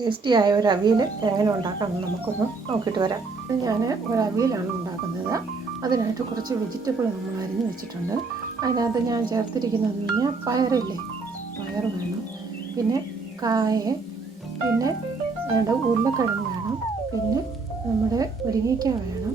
ടേസ്റ്റിയായ ഒരു അവിയൽ എങ്ങനെ ഉണ്ടാക്കാമെന്ന് നമുക്കൊന്ന് നോക്കിയിട്ട് വരാം. ഞാൻ ഒരു അവിയലാണ് ഉണ്ടാക്കുന്നത്. അതിനായിട്ട് കുറച്ച് വെജിറ്റബിൾ നമ്മൾ അരിഞ്ഞ് വെച്ചിട്ടുണ്ട്. അതിനകത്ത് ഞാൻ ചേർത്തിരിക്കുന്നത് കഴിഞ്ഞാൽ പയറില്ലേ? പയർ വേണം. പിന്നെ കായ പിന്നെ വേണ്ട ഉരുളക്കിഴങ്ങ് വേണം. പിന്നെ നമ്മുടെ മുരിങ്ങയ്ക്ക വേണം.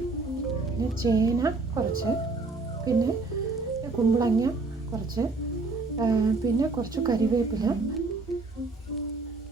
പിന്നെ ചേന കുറച്ച്. പിന്നെ കുമ്പളങ്ങ കുറച്ച്. പിന്നെ കുറച്ച് കരിവേപ്പില.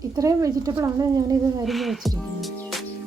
ഇത്രയും വെജിറ്റബിളാണ് ഞാനിത് അരിഞ്ഞ് വെച്ചിരിക്കുന്നത്.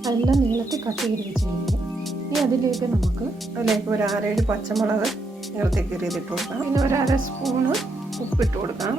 അതെല്ലാം നീളത്തിൽ കട്ട് ചെയ്ത് വെച്ചിരിക്കുന്നത് ഇനി അതിലേക്ക് നമുക്ക് അതിലേക്ക് ഒരു ആറേഴ് പച്ചമുളക് നീളത്തിൽ കീറിയതിട്ട് കൊടുക്കാം. പിന്നെ ഒരു അര സ്പൂണ് ഉപ്പിട്ട് കൊടുക്കാം.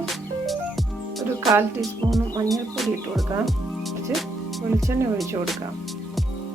ഒരു കാൽ ടീസ്പൂൺ മഞ്ഞൾപ്പൊടി ഇട്ട് കൊടുക്കാം. കുറച്ച് വെളിച്ചെണ്ണ ഒഴിച്ചു കൊടുക്കാം.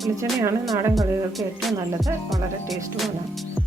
വെളിച്ചെണ്ണയാണ് നാടൻ കറികൾക്ക് ഏറ്റവും നല്ലത്. വളരെ ടേസ്റ്റുമാണ്.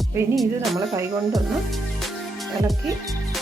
അപ്പോൾ ഇനി ഇത് നമ്മൾ കൈകൊണ്ടൊന്ന് ഇളക്കി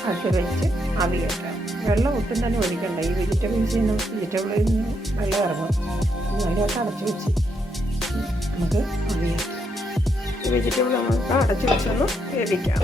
അടുത്ത് വെച്ച് ആവി കയറ്റാം വെള്ളം ഒട്ടും തന്നെ ഒഴിക്കണ്ട. ഈ വെജിറ്റബിൾസിൽ നിന്നും വെജിറ്റബിളിൽ നിന്നും വെള്ളം ഇറങ്ങും. നല്ലതായിട്ട് അടച്ച് വെച്ച് നമുക്ക് അറിയാം ഈ വെജിറ്റബിൾ നമുക്ക് അടച്ച് വെച്ചൊന്ന് വേവിക്കാം.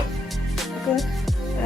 നമുക്ക്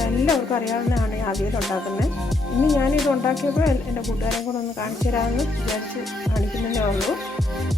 എല്ലാവർക്കും അറിയാവുന്നതാണ് അവിയൽ ഉണ്ടാക്കുന്നത്. ഇന്ന് ഞാനിത് ഉണ്ടാക്കിയപ്പോൾ എന്റെ കൂട്ടുകാരെ കൂടെ ഒന്ന് കാണിച്ചു തരാമെന്ന് വിചാരിച്ച് കാണിക്കുന്നതേ ഉള്ളൂ.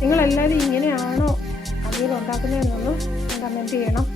നിങ്ങളെല്ലാവരും ഇങ്ങനെയാണോ അവിയൽ ഉണ്ടാക്കുന്നതെന്നൊന്ന് കമന്റ് ചെയ്യണം.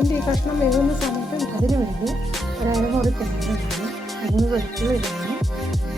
എന്റെ ഈ കഷ്ണം വേകുന്ന സമയത്ത് അതിന് വേണ്ടി ഒരു അരമുറി തേങ്ങ വെളുത്തുള്ളി വേണം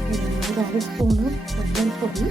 പിന്നെ ഒരു അര സ്പൂണ് മഞ്ഞൾപ്പൊടി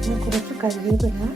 പിന്നെ കുറച്ച് പിന്നെ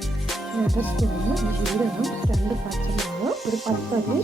അര സ്പൂണ് ജീരകം രണ്ട് പച്ചമുളക് ഒരു പത്തരി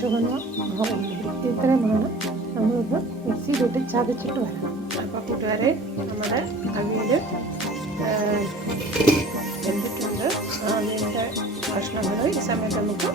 ചുവന്ന ഇത്രയുമാണ് നമ്മളിത് മിക്സിയിലിട്ട് ചതച്ചിട്ട് വരണം. അപ്പോൾ കൂട്ടുകാരെ നമ്മുടെ അവിയൽ വെന്തിട്ടുണ്ട്. അവിയുടെ ഭക്ഷണങ്ങൾ ഈ സമയത്ത് നമുക്ക്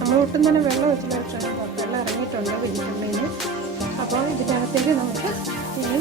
നമ്മൾ ഒട്ടും തന്നെ വെള്ളം വെച്ചില്ല വെള്ളം ഇറങ്ങിയിട്ടുണ്ട്. വെജിറ്റബിളിന് അപ്പോൾ ഇതിനകത്തേക്ക് നമുക്ക് ഇനി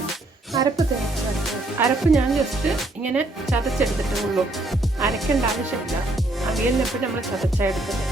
അരപ്പ് തേക്കാം അരപ്പ് ഞാൻ ജസ്റ്റ് ഇങ്ങനെ ചതച്ചെടുത്തിട്ടേ ഉള്ളൂ അരക്കേണ്ട ആവശ്യമില്ല. അവിയലിനെപ്പോഴും നമ്മൾ ചതച്ചെടുത്തത്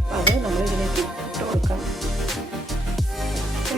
അപ്പോൾ അത് നമ്മൾ ഇതിലേക്ക് ഇട്ട് കൊടുക്കാം.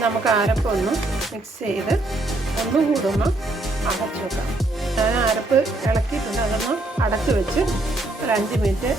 നമുക്ക് അരപ്പ് ഒന്ന് മിക്സ് ചെയ്ത് ഒന്നും കൂടെ ഒന്ന് അടച്ചു വെക്കാം. ഞാൻ അരപ്പ് ഇളക്കിയിട്ടുണ്ട്. അതൊന്ന് അടച്ചു വെച്ച് ഒരു അഞ്ച് മിനിറ്റ്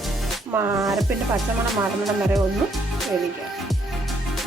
അരപ്പിന്റെ പച്ചമണം മാറുന്നിടം വരെ ഒന്ന് വേവിക്കാം.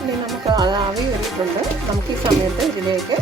ഇനി നമുക്ക് അത് ആവി കയറിയിട്ടുണ്ട് നമുക്ക് ഈ സമയത്ത് ഇതിലേക്ക്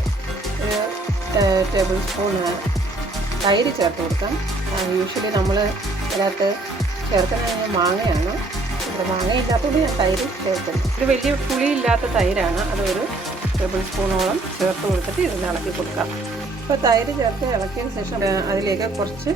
ഒരു ടേബിൾ സ്പൂൺ തൈര് ചേർത്ത് കൊടുക്കാം. യൂഷ്വലി നമ്മൾ അതിനകത്ത് ചേർക്കുന്നത് മാങ്ങയാണ്. ഇവിടെ മാങ്ങയില്ലാത്തതുകൊണ്ട് ഞാൻ തൈര് ചേർക്കുന്നു. ഒരു വലിയ പുളിയില്ലാത്ത തൈരാണ്. അതൊരു ടേബിൾ സ്പൂണോളം ചേർത്ത് കൊടുത്തിട്ട് ഇതിന് ഇളക്കി കൊടുക്കാം. ഇപ്പോൾ തൈര് ചേർത്ത് ഇളക്കിയതിന് ശേഷം അതിലേക്ക് കുറച്ച്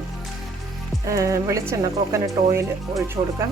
വെളിച്ചെണ്ണ കോക്കനട്ട് ഓയിൽ ഒഴിച്ചു കൊടുക്കാം.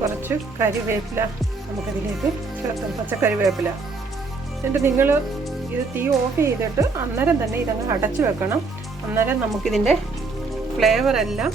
കുറച്ച് കരിവേപ്പില നമുക്കതിലേക്ക് ചേർക്കാം. പച്ചക്കറിവേപ്പില എന്നിട്ട് നിങ്ങൾ ഇത് തീ ഓഫ് ചെയ്തിട്ട് അന്നേരം തന്നെ ഇതങ്ങ് അടച്ചു വെക്കണം. അന്നേരം നമുക്കിതിന്റെ ഫ്ലേവർ എല്ലാം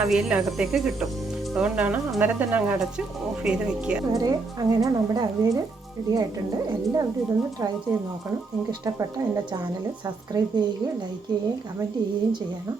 അവിയലിനകത്തേക്ക് കിട്ടും. അതുകൊണ്ടാണ് അന്നേരം തന്നെ അങ്ങ് അടച്ച് ഓഫ് ചെയ്ത് വെക്കുക. അങ്ങനെ അങ്ങനെ നമ്മുടെ അവിയൽ റെഡി ആയിട്ടുണ്ട്. എല്ലാവരും ഇതൊന്ന് ട്രൈ ചെയ്ത് നോക്കണം. നിങ്ങൾക്ക് ഇഷ്ടപ്പെട്ട എന്റെ ചാനൽ സബ്സ്ക്രൈബ് ചെയ്യുകയും ലൈക്ക് ചെയ്യുകയും കമന്റ് ചെയ്യുകയും ചെയ്യണം.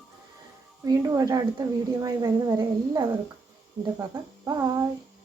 വീണ്ടും ഒരു അടുത്ത വീഡിയോയുമായി വരുന്നവരെ എല്ലാവർക്കും до пока. bye.